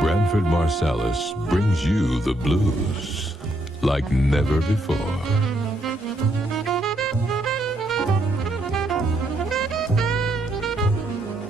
Branford Marsalis brings you the blues like never before.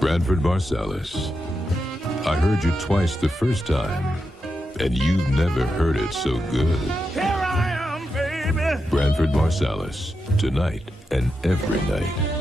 Branford Marsalis, I heard you twice the first time, and you've never heard it so good. Here I am, baby. Branford Marsalis, tonight and every night.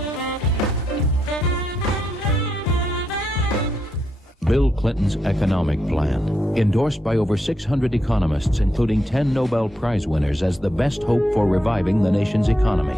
Bill Clinton's economic plan, endorsed by over 600 economists, including 10 Nobel Prize winners as the best hope for reviving the nation's economy.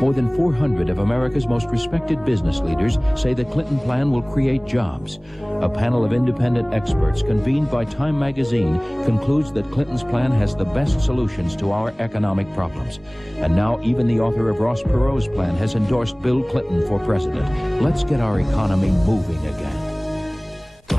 More than 400 of America's most respected business leaders say the Clinton plan will create jobs. A panel of independent experts convened by Time magazine concludes that Clinton's plan has the best solutions to our economic problems. And now even the author of Ross Perot's plan has endorsed Bill Clinton for president. Let's get our economy moving again.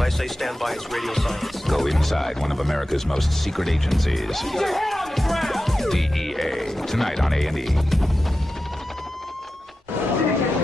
When I say stand by, it's radio science. Go inside one of America's most secret agencies. Your head on the ground. DEA. Tonight on A&E.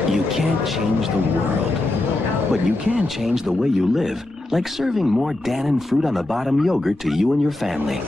You can't change the world, but you can change the way you live, like serving more Dannon fruit on the bottom yogurt to you and your family.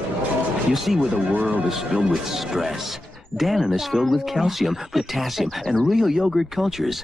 You see, where the world is filled with stress, Dannon is filled with calcium, potassium, and real yogurt cultures.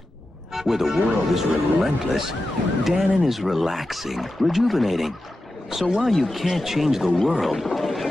Where the world is relentless, Dannon is relaxing, rejuvenating. So while you can't change the world,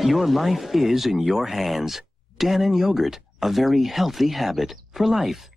your life is in your hands. Dannon yogurt, a very healthy habit for life.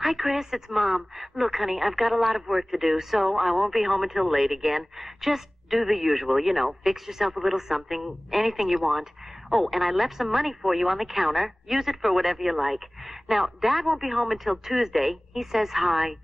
Hi, Chris. It's Mom. Look, honey, I've got a lot of work to do, so I won't be home until late again. Just do the usual, you know, fix yourself a little something, anything you want. Oh, and I left some money for you on the counter. Use it for whatever you like. Now, Dad won't be home until Tuesday. He says hi.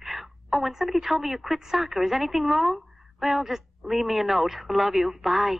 Oh, and somebody told me you quit soccer. Is anything wrong? Well, just leave me a note. Love you. Bye.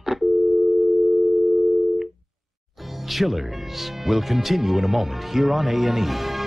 Chillers will continue in a moment here on A&E.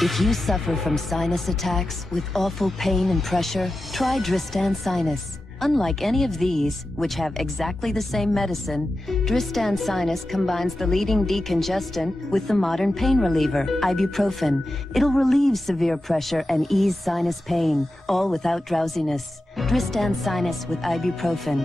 If you suffer from sinus attacks with awful pain and pressure, try Dristan Sinus. Unlike any of these, which have exactly the same medicine, Dristan Sinus combines the leading decongestant with the modern pain reliever, ibuprofen. It'll relieve severe pressure and ease sinus pain, all without drowsiness. Dristan Sinus with ibuprofen.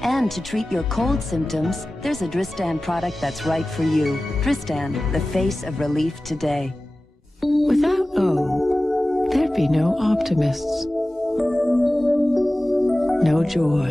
And to treat your cold symptoms, there's a Dristan product that's right for you. Dristan, the face of relief today. Without O, there'd be no optimists. No joy.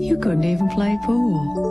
You couldn't even play pool.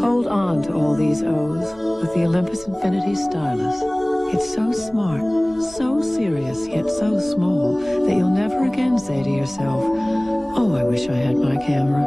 Hold on to all these O's with the Olympus Infinity Stylus. It's so smart, so serious, yet so small that you'll never again say to yourself, oh, I wish I had my camera.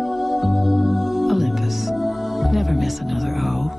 Olympus. Never miss another O.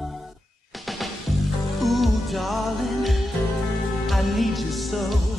Ooh, darling, I need you so.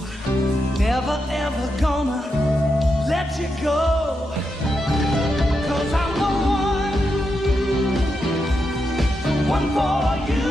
Never ever gonna let you go. Cause I'm the one, the one for you.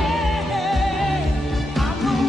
Hey,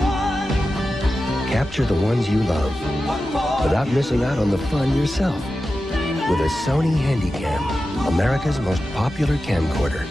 one, Capture the ones you love without missing out on the fun yourself with a Sony Handycam, America's most popular camcorder.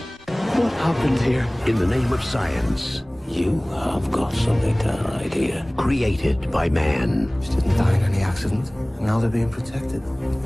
What happened here? In the name of science, You have got something to hide here. created by man. She didn't die in any accident. and Now they're being protected.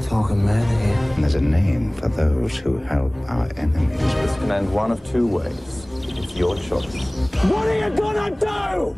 Talking mad here. And there's a name for those who help our enemies. This can end one of two ways. It's your choice. What are you gonna do?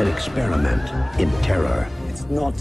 An experiment in terror. It's not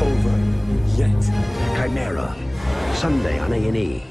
over yet. Chimera. Sunday on A&E.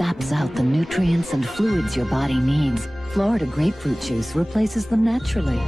Saps out the nutrients and fluids your body needs, Florida grapefruit juice replaces them naturally.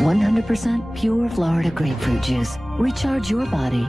100% pure Florida grapefruit juice. Recharge your body.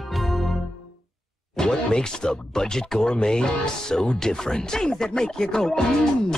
What makes the budget gourmet so different? Things that make you go, mmm.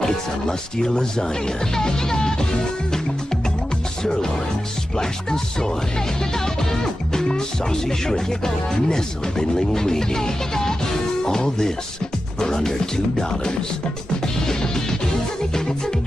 It's a lustier lasagna. Sirloin splashed with soy. saucy shrimp nestled in linguine. All this for under $2.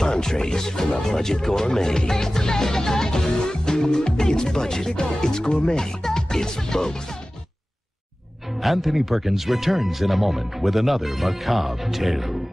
Entrees from a budget gourmet. It's budget, it's gourmet, it's both. Anthony Perkins returns in a moment with another macabre tale.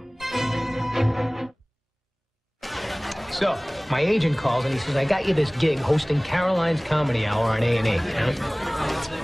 So, my agent calls and he says, I got you this gig hosting Caroline's Comedy Hour on A&E. You know?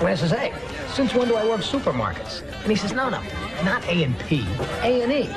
And I says, hey, since when do I work supermarkets? And he says, no, no, not A&P, A&E.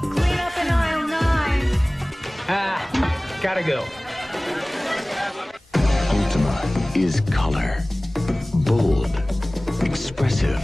Clean up in aisle nine. Ah, gotta go. Ultima is color. Bold, expressive,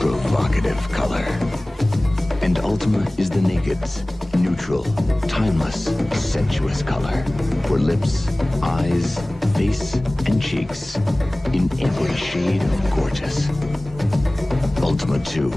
provocative color. And Ultima is the naked's neutral, timeless, sensuous color. For lips, eyes, face, and cheeks. In every shade of gorgeous. Ultima II.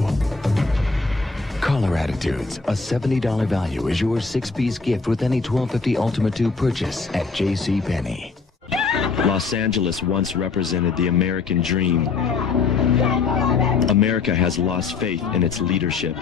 Color Attitudes, a $70 value is your six-piece gift with any 1250 Ultima II purchase at JCPenney. Los Angeles once represented the American dream. America has lost faith in its leadership.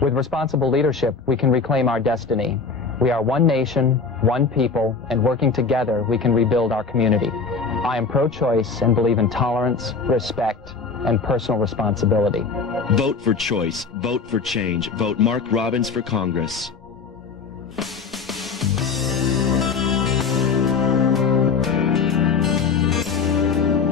With responsible leadership, we can reclaim our destiny. We are one nation, one people, and working together, we can rebuild our community. I am pro-choice and believe in tolerance, respect, and personal responsibility. Vote for choice. Vote for change. Vote Mark Robbins for Congress.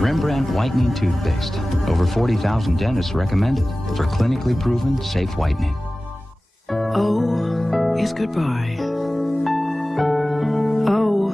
Rembrandt Whitening Toothpaste. Over 40,000 dentists recommend it for clinically proven safe whitening. O is goodbye. O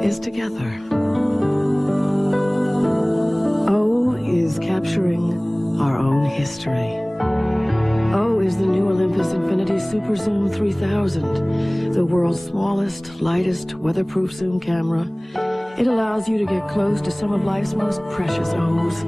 is together. O is capturing our own history. O is the new Olympus Infinity Super Zoom 3000, the world's smallest, lightest, weatherproof zoom camera. It allows you to get close to some of life's most precious O's,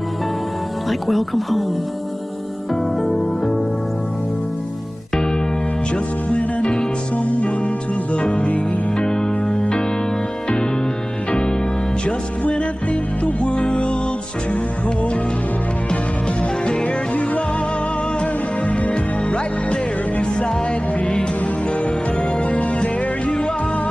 like welcome home.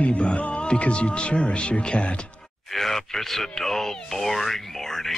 Sheba, because you cherish your cat. Yep, it's a dull, boring morning.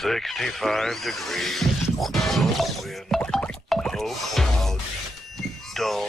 65 degrees, no wind, no clouds, dull.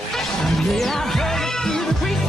Whoa!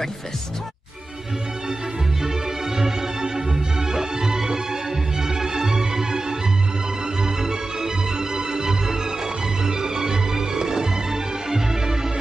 Breakfast?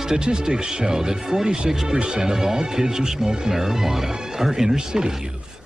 Statistics show that 46% of all kids who smoke marijuana are inner city youth.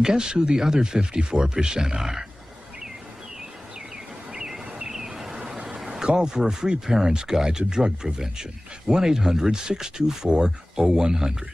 Guess who the other 54% are? Call for a free parent's guide to drug prevention. 1-800-624-0100.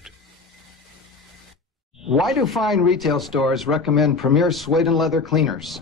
Why do fine retail stores recommend Premier Suede and Leather cleaners?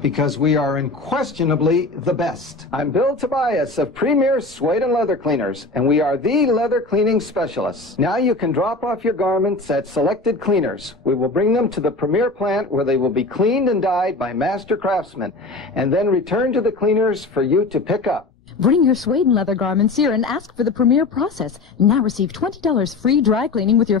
Because we are unquestionably the best. I'm Bill Tobias of Premier Suede and Leather Cleaners, and we are the leather cleaning specialists. Now you can drop off your garments at selected cleaners. We will bring them to the Premier plant where they will be cleaned and dyed by master craftsmen, and then return to the cleaners for you to pick up. Bring your suede and leather garments here and ask for the Premier process. Now receive $20 free dry cleaning with your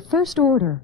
first order.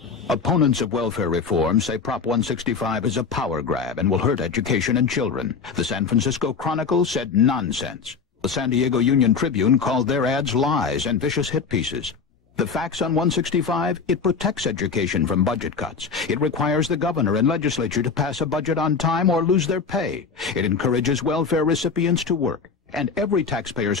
Opponents of welfare reform say Prop 165 is a power grab and will hurt education and children. The San Francisco Chronicle said nonsense. The San Diego Union Tribune called their ads lies and vicious hit pieces. The facts on 165, it protects education from budget cuts. It requires the governor and legislature to pass a budget on time or lose their pay. It encourages welfare recipients to work. And every taxpayer's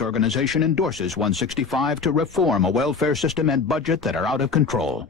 organization endorses 165 to reform a welfare system and budget that are out of control.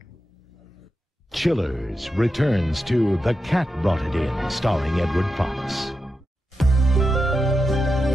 Chillers returns to The Cat Brought It In, starring Edward Fox.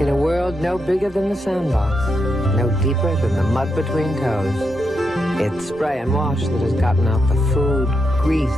In a world no bigger than the sandbox, no deeper than the mud between toes, it's Spray 'n Wash that has gotten out the food, grease,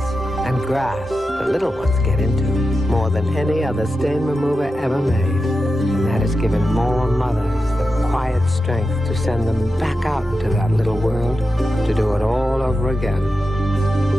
and grass that little ones get into more than any other stain remover ever made. And that has given more mothers the quiet strength to send them back out into that little world to do it all over again.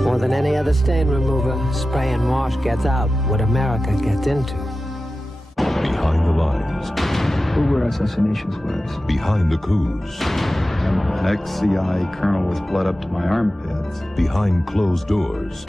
More than any other stain remover, Spray 'n Wash gets out what America gets into. Behind the lines. Who were assassinations was? Behind the coups. I'm an ex-CI colonel with blood up to my armpits. Behind closed doors.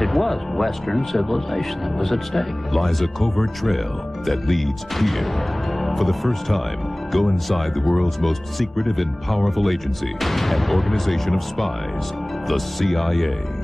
It was Western civilization that was at stake. Lies a covert trail that leads here. For the first time, go inside the world's most secretive and powerful agency, an organization of spies, the CIA.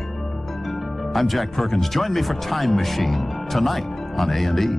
I'm Jack Perkins. Join me for Time Machine tonight on A&E.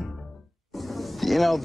You know,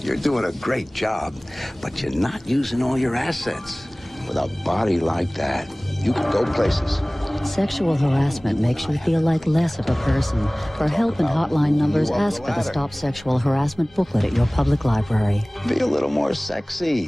you're doing a great job, but you're not using all your assets. With a body like that, you can go places. Sexual harassment makes you feel like less of a person. For help and hotline numbers, ask for the Stop Sexual Harassment booklet at your public library. Be a little more sexy.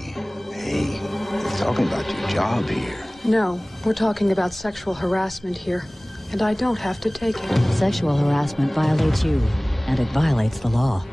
Hey, we're talking about your job here. No, we're talking about sexual harassment here and I don't have to take it. Sexual harassment violates you, and it violates the law.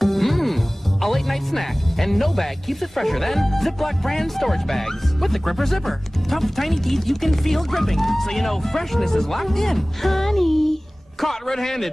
Mmm, a late night snack. And no bag keeps it fresher than Ziploc brand storage bags with the gripper zipper. Tough, tiny teeth you can feel gripping, so you know freshness is locked in. Honey. Caught red-handed.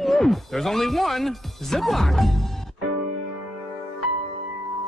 There's only one Ziploc.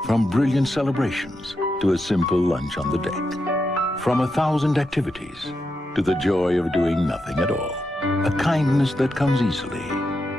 From brilliant celebrations to a simple lunch on the deck. From a thousand activities to the joy of doing nothing at all. A kindness that comes easily,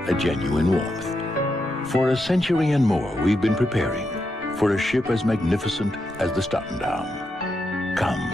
a genuine warmth. For a century and more, we've been preparing for a ship as magnificent as the Statendam. Come,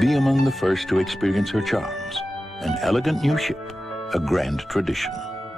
be among the first to experience her charms. An elegant new ship, a grand tradition.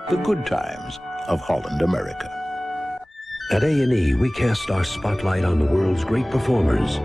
The good times of Holland America. At A&E, we cast our spotlight on the world's great performers.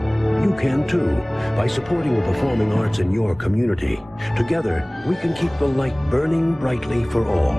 You can too, by supporting the performing arts in your community. Together, we can keep the light burning brightly for all.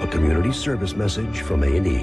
A community service message from A&E.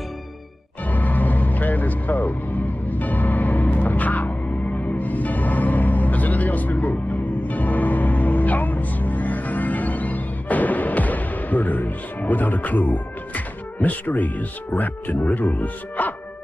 Train is towed. How? Has anything else been moved? Holmes? Murders without a clue. Mysteries wrapped in riddles.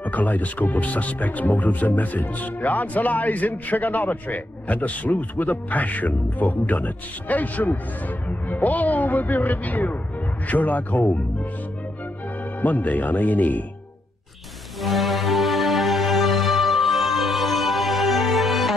A kaleidoscope of suspects, motives, and methods. The answer lies in trigonometry. And a sleuth with a passion for whodunits. Patience. All will be revealed. Sherlock Holmes. Monday on A&E.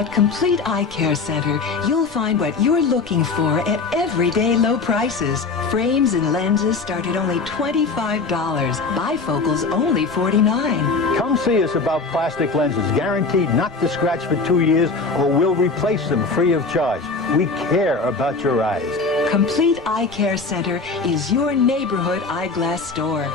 At Complete Eye Care Center, you'll find what you're looking for at everyday low prices. Frames and lenses start at only $25. Bifocals only 49. Come see us about plastic lenses, guaranteed not to scratch for two years, or we'll replace them free of charge. We care about your eyes. Complete Eye Care Center is your neighborhood eyeglass store.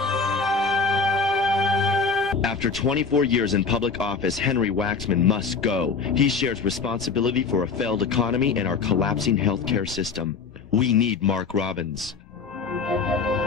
After 24 years in public office, Henry Waxman must go. He shares responsibility for a failed economy and our collapsing healthcare system. We need Mark Robbins.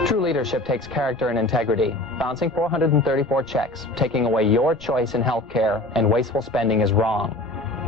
True leadership takes character and integrity. Bouncing 434 checks, taking away your choice in health care, and wasteful spending is wrong.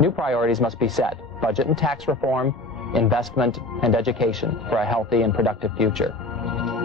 New priorities must be set. Budget and tax reform, investment, and education for a healthy and productive future.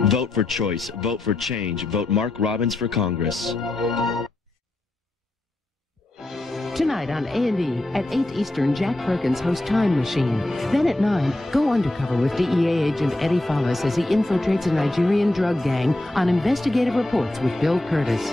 Vote for choice. Vote for change. Vote Mark Robbins for Congress. On A&E at 8 Eastern, Jack Perkins hosts Time Machine. Then at 9, go undercover with DEA agent Eddie Follis as he infiltrates a Nigerian drug gang on investigative reports with Bill Kurtis.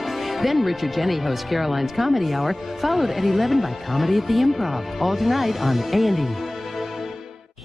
Then Richard Jeni hosts Caroline's Comedy Hour, followed at 11 by Comedy at the Improv. All tonight on A&E.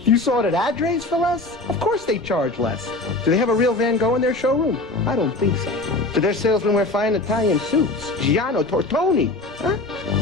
You saw it at Adray's for less? Of course they charge less. Do they have a real Van Gogh in their showroom? I don't think so. Do their salesmen wear fine Italian suits? Giano Tortoni? Huh?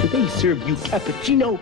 Do they serve you cappuccino?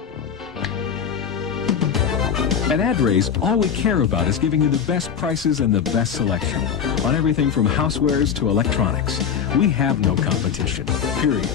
At Adray's, all we care about is giving you the best prices and the best selection on everything from housewares to electronics. We have no competition, period.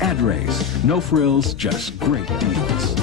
Adray's, no frills, just great deals.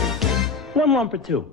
One lump or two.